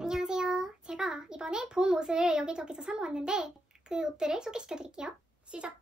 안녕하세요. 제가 이번에 봄 옷을 여기저기서 사모았는데 그 옷들을 소개시켜 드릴게요. 시작!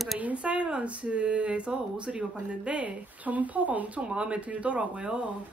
제가 인사일런스에서 옷을 입어봤는데 점퍼가 엄청 마음에 들더라고요.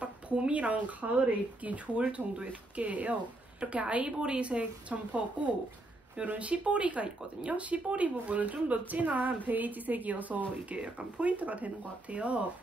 딱 봄이랑 가을에 입기 좋을 정도의 두께예요. 이렇게 아이보리색 점퍼고 이런 시보리가 있거든요. 시보리 부분은 좀 더 진한 베이지색이어서 이게 약간 포인트가 되는 것 같아요.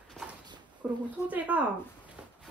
그리고 소재가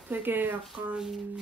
되게 약간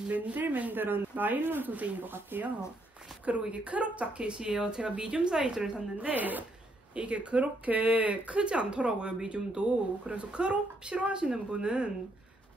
맨들맨들한 나일론 소재인 것 같아요. 그리고 이게 crop 자켓이에요. 제가 medium 사이즈를 샀는데 이게 그렇게 크지 않더라고요, medium도. 그래서 crop 싫어하시는 분은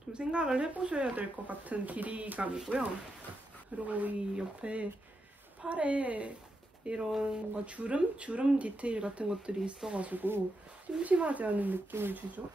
좀 생각을 해보셔야 될 것 같은 길이감이고요. 그리고 이 옆에 팔에 이런 거 주름? 주름 디테일 같은 것들이 있어가지고 심심하지 않은 느낌을 주죠.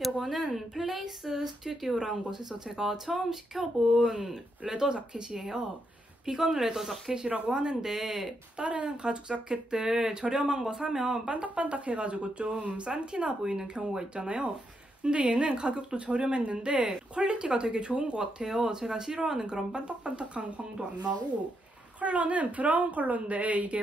이거는 플레이스 스튜디오라는 곳에서 제가 처음 시켜본 leather 자켓이에요. vegan leather 자켓이라고 하는데 다른 가죽 자켓들 저렴한 거 사면 반딱반딱 해가지고 좀 싼티나 보이는 경우가 있잖아요. 근데 얘는 가격도 저렴했는데 quality가 되게 좋은 것 같아요. 제가 싫어하는 그런 반딱반딱한 광도 안 나고 컬러는 brown 컬러인데 이게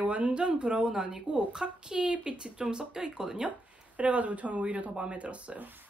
완전 brown 아니고 카키 빛이 좀 섞여 있거든요. 그래가지고 저는 오히려 더 마음에 들었어요.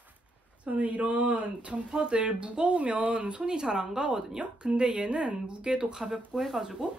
저는 이런 점퍼들 무거우면 손이 잘 안 가거든요. 근데 얘는 무게도 가볍고 해가지고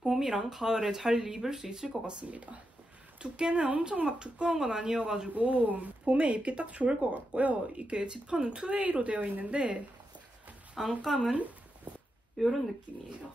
봄이랑 가을에 잘 입을 수 있을 것 같습니다. 두께는 엄청 막 두꺼운 건 아니어가지고 봄에 입기 딱 좋을 것 같고요. 이게 지퍼는 two-way로 되어 있는데 안감은 이런 느낌이에요.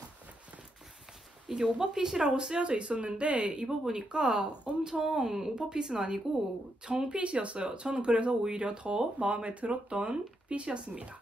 이게 오버핏이라고 쓰여져 있었는데 입어보니까 엄청 오버핏은 아니고 정핏이었어요. 저는 그래서 오히려 더 마음에 들었던 핏이었습니다.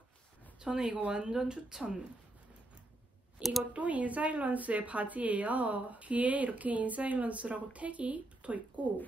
저는 이거 완전 추천. 이것도 인사일런스의 바지예요. 뒤에 이렇게 인사일런스라고 택이 붙어있고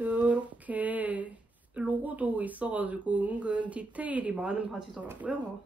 이렇게 로고도 있어가지고 은근 디테일이 많은 바지더라고요.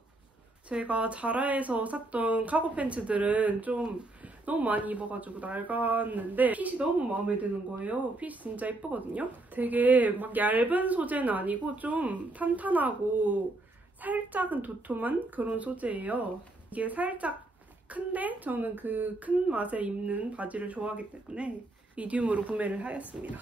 제가 자라에서 샀던 카고 팬츠들은 좀 너무 많이 입어가지고 낡았는데 핏이 너무 마음에 드는 거예요. 핏이 진짜 예쁘거든요. 되게 막 얇은 소재는 아니고 좀 탄탄하고 살짝은 도톰한 그런 소재예요. 이게 살짝 큰데 저는 그 큰 맛에 입는 바지를 좋아하기 때문에 미디움으로 구매를 하였습니다.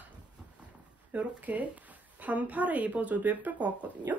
이렇게 반팔에 입어줘도 예쁠 것 같거든요.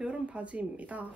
이런 바지입니다.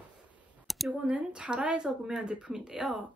이거는 자라에서 구매한 제품인데요.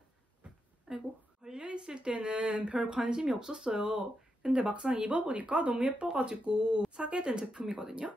아이고 걸려있을 때는 별 관심이 없었어요. 근데 막상 입어보니까 너무 예뻐가지고 사게 된 제품이거든요.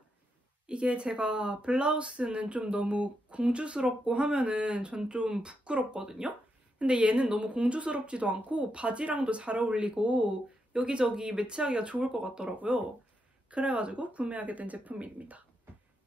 이게 제가 블라우스는 좀 너무 공주스럽고 하면은 전 좀 부끄럽거든요. 근데 얘는 너무 공주스럽지도 않고 바지랑도 잘 어울리고 여기저기 매치하기가 좋을 것 같더라고요. 그래가지고 구매하게 된 제품입니다.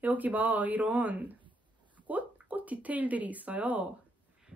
여기 막 이런 꽃? 꽃 디테일들이 있어요.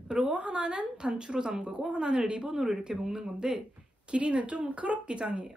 그리고 하나는 단추로 잠그고 하나는 리본으로 이렇게 묶는 건데 길이는 좀 crop 기장이에요.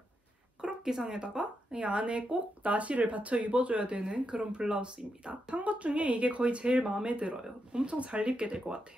crop 기장에다가 이 안에 꼭 나시를 받쳐 입어줘야 되는 그런 블라우스입니다. 산 것 중에 이게 거의 제일 마음에 들어요. 엄청 잘 입게 될 것 같아요.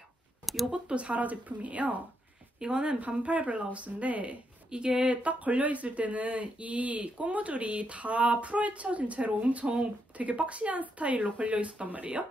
이것도 자라 제품이에요. 이거는 반팔 블라우스인데 이게 딱 걸려있을 때는 이 고무줄이 다 풀어헤쳐진 채로 엄청 되게 boxy한 스타일로 걸려있었단 말이에요.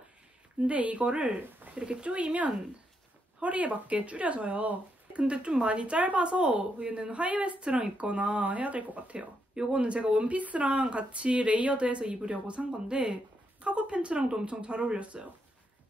근데 이거를 이렇게 조이면 허리에 맞게 줄여져요. 근데 좀 많이 짧아서 얘는 high waist랑 입거나 해야 될 것 같아요. 이거는 제가 원피스랑 같이 layered해서 입으려고 산 건데 카고 팬츠랑도 엄청 잘 어울렸어요.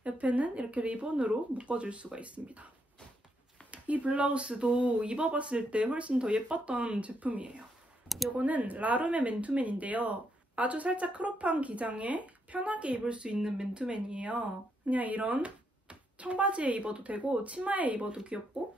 옆에는 이렇게 리본으로 묶어줄 수가 있습니다. 이 블라우스도 입어봤을 때 훨씬 더 예뻤던 제품이에요. 이거는 라룸의 맨투맨인데요. 아주 살짝 크롭한 기장에 편하게 입을 수 있는 맨투맨이에요. 그냥 이런 청바지에 입어도 되고 치마에 입어도 귀엽고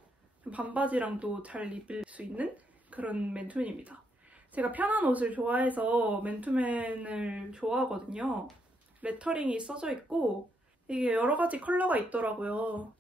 반바지랑도 잘 입을 수 있는 그런 맨투맨입니다. 제가 편한 옷을 좋아해서 맨투맨을 좋아하거든요. 레터링이 써져 있고 이게 여러 가지 컬러가 있더라고요.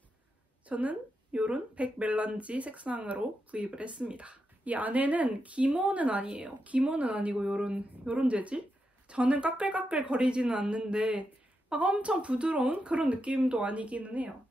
저는 이런 백 멜란지 색상으로 구입을 했습니다. 이 안에는 기모는 아니에요. 기모는 아니고 이런 요런 재질? 저는 까끌까끌 거리지는 않는데 막 엄청 부드러운 그런 느낌도 아니기는 해요.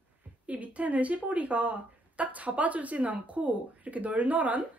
이 밑에는 시보리가 딱 잡아주진 않고 이렇게 널널한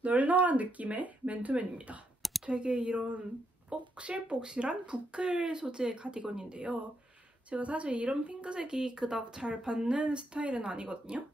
널널한 느낌의 맨투맨입니다. 되게 이런 복실복실한 부클 소재의 가디건인데요. 제가 사실 이런 핑크색이 그닥 잘 받는 스타일은 아니거든요.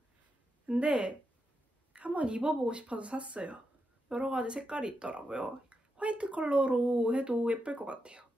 근데 한번 입어보고 싶어서 샀어요. 여러 가지 색깔이 있더라고요. 화이트 컬러로 해도 예쁠 것 같아요.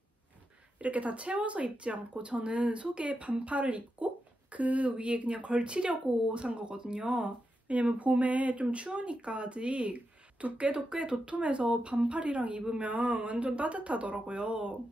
이렇게 다 채워서 입지 않고 저는 속에 반팔을 입고 그 위에 그냥 걸치려고 산 거거든요. 왜냐면 봄에 좀 추우니까 아직 두께도 꽤 도톰해서 반팔이랑 입으면 완전 따뜻하더라고요.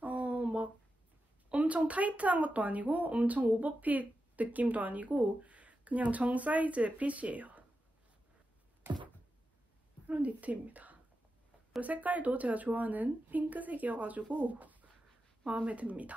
어, 막 엄청 타이트한 것도 아니고 엄청 오버핏 느낌도 아니고 그냥 정 사이즈의 핏이에요. 이런 니트입니다. 색깔도 제가 좋아하는 핑크색이어가지고 마음에 듭니다.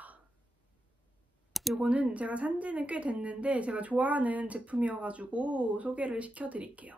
이거는 제가 산 지는 꽤 됐는데 제가 좋아하는 제품이어가지고 소개를 시켜드릴게요.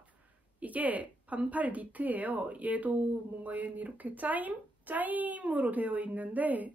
이게 반팔 니트예요. 얘도 뭔가 얘는 이렇게 짜임? 짜임으로 되어 있는데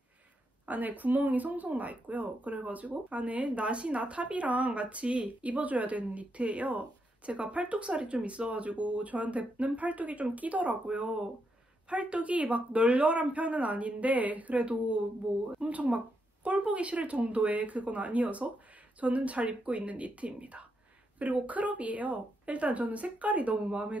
안에 구멍이 송송 나 있고요. 그래가지고 안에 나시나 탑이랑 같이 입어줘야 되는 니트예요. 제가 팔뚝살이 좀 있어가지고 저한테는 팔뚝이 좀 끼더라고요. 팔뚝이 막 널널한 편은 아닌데 그래도 뭐 엄청 막 꼴보기 싫을 정도의 그건 아니어서 저는 잘 입고 있는 니트입니다. 그리고 crop이에요. 일단 저는 색깔이 너무 마음에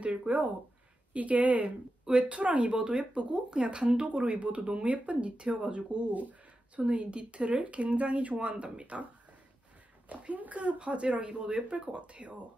들고요. 이게 외투랑 입어도 예쁘고 그냥 단독으로 입어도 너무 예쁜 니트여가지고 저는 이 니트를 굉장히 좋아한답니다. 핑크 바지랑 입어도 예쁠 것 같아요.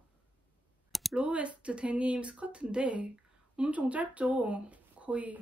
low waist 데님 스커트인데 엄청 짧죠? 거의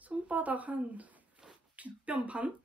손바닥 한 두 뼘 반?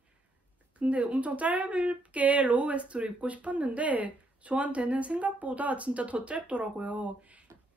근데 엄청 짧게 low waist로 입고 싶었는데 저한테는 생각보다 진짜 더 짧더라고요.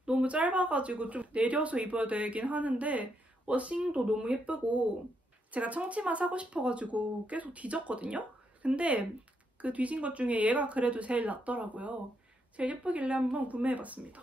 너무 짧아가지고 좀 내려서 입어야 되긴 하는데 washing도 너무 예쁘고 제가 청치마 사고 싶어가지고 계속 뒤졌거든요? 근데 그 뒤진 것 중에 얘가 그래도 제일 낫더라고요. 제일 예쁘길래 한번 구매해봤습니다.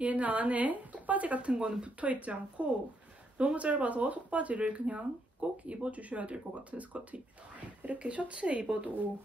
얘는 안에 속바지 같은 거는 붙어있지 않고 너무 짧아서 속바지를 그냥 꼭 입어주셔야 될 것 같은 스커트입니다. 이렇게 셔츠에 입어도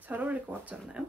잘 어울릴 것 같지 않나요?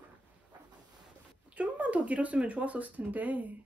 좀만 더 길었으면 좋았었을 텐데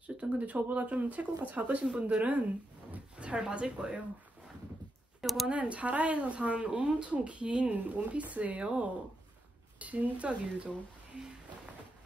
어쨌든 근데 저보다 좀 체구가 작으신 분들은 잘 맞을 거예요. 이거는 자라에서 산 엄청 긴 원피스예요. 진짜 길죠.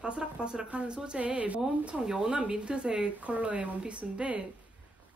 바스락바스락하는 소재에 엄청 연한 민트색 컬러의 원피스인데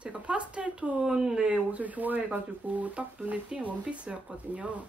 제가 파스텔 톤의 옷을 좋아해가지고 딱 눈에 띈 원피스였거든요.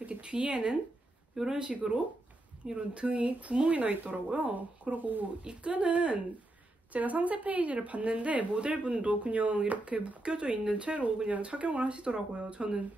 이렇게 뒤에는 이런 식으로 이런 등이 구멍이 나 있더라고요. 그리고 이 끈은 제가 상세 페이지를 봤는데 모델분도 그냥 이렇게 묶여져 있는 채로 그냥 착용을 하시더라고요. 저는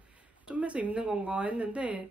좀 해서 입는 건가 했는데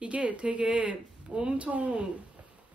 이게 되게 엄청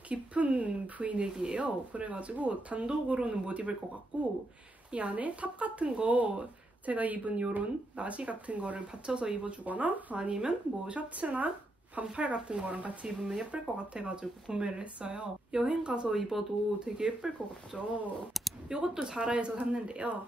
깊은 브이넥이에요. 그래가지고 단독으로는 못 입을 것 같고 이 안에 탑 같은 거 제가 입은 이런 나시 같은 거를 받쳐서 입어주거나 아니면 뭐 셔츠나 반팔 같은 거랑 같이 입으면 예쁠 것 같아가지고 구매를 했어요. 여행 가서 입어도 되게 예쁠 것 같죠? 이것도 자라에서 샀는데요.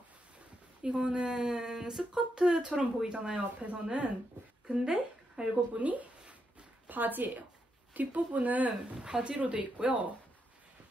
이거는 스커트처럼 보이잖아요, 앞에서는. 근데 알고 보니 바지예요. 뒷부분은 바지로 돼 있고요.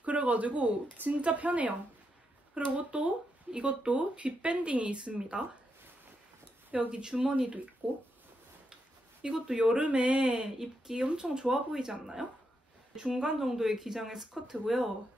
그래가지고 진짜 편해요. 그리고 또 이것도 뒷밴딩이 있습니다. 여기 주머니도 있고 이것도 여름에 입기 엄청 좋아 보이지 않나요? 중간 정도의 기장의 스커트고요.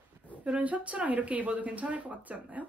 이런 셔츠랑 이렇게 입어도 괜찮을 것 같지 않나요?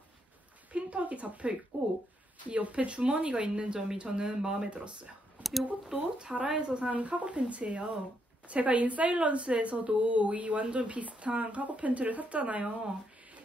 핀턱이 잡혀있고 이 옆에 주머니가 있는 점이 저는 마음에 들었어요. 이것도 자라에서 산 카고 팬츠예요. 제가 인사일런스에서도 이 완전 비슷한 카고 팬츠를 샀잖아요.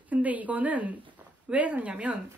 근데 이거는 왜 샀냐면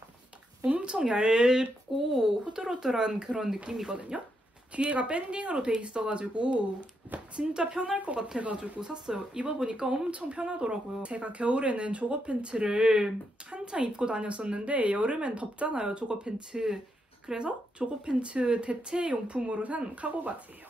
엄청 얇고 후들후들한 그런 느낌이거든요. 뒤에가 밴딩으로 돼 있어가지고 진짜 편할 것 같아가지고 샀어요. 입어보니까 엄청 편하더라고요. 제가 겨울에는 조거 팬츠를 한창 입고 다녔었는데 여름엔 덥잖아요, 조거 팬츠. 그래서 조거 팬츠 대체 용품으로 산 카고 바지예요.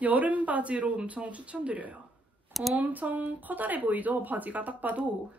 여름 바지로 엄청 추천드려요. 엄청 커다래 보이죠? 바지가 딱 봐도.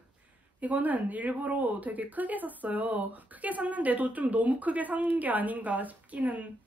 이거는 일부러 되게 크게 샀어요. 크게 샀는데도 좀 너무 크게 산 게 아닌가 싶기는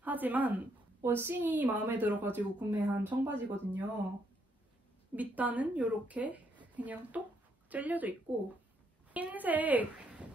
하지만 워싱이 마음에 들어가지고 구매한 청바지거든요. 밑단은 이렇게 그냥 똑 잘려져 있고 흰색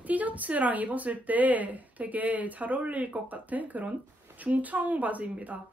티셔츠랑 입었을 때 되게 잘 어울릴 것 같은 그런 중청 바지입니다.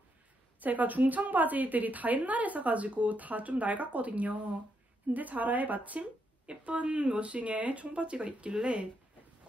제가 중청 바지들이 다 옛날에 사가지고 다 좀 낡았거든요. 근데 자라에 마침 예쁜 워싱의 청바지가 있길래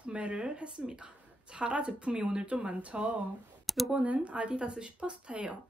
구매를 했습니다. 자라 제품이 오늘 좀 많죠. 요거는 아디다스 슈퍼스타예요.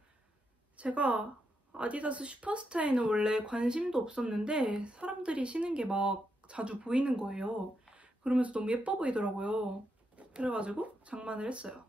제가 아디다스 슈퍼스타에는 원래 관심도 없었는데 사람들이 신은 게 막 자주 보이는 거예요. 그러면서 너무 예뻐 보이더라고요. 그래가지고 장만을 했어요.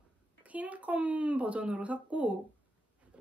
퀸컴 버전으로 샀고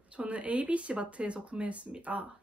저는 ABC 마트에서 구매했습니다.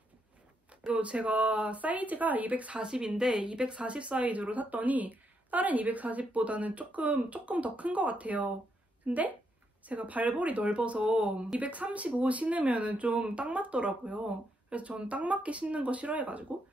이거 제가 사이즈가 240인데 240 사이즈로 샀더니 다른 240보다는 조금 조금 더 큰 것 같아요. 근데 제가 발볼이 넓어서 235 신으면 좀 딱 맞더라고요. 그래서 저는 딱 맞게 신는 거 싫어해가지고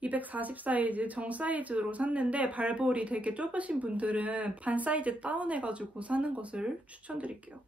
240 사이즈 정 사이즈로 샀는데 발볼이 되게 좁으신 분들은 반 사이즈 다운해가지고 사는 것을 추천드릴게요.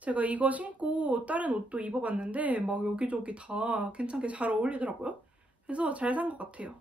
제가 이거 신고 다른 옷도 입어봤는데 막 여기저기 다 괜찮게 잘 어울리더라고요. 그래서 잘 산 것 같아요.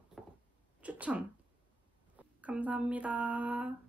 추천! 감사합니다.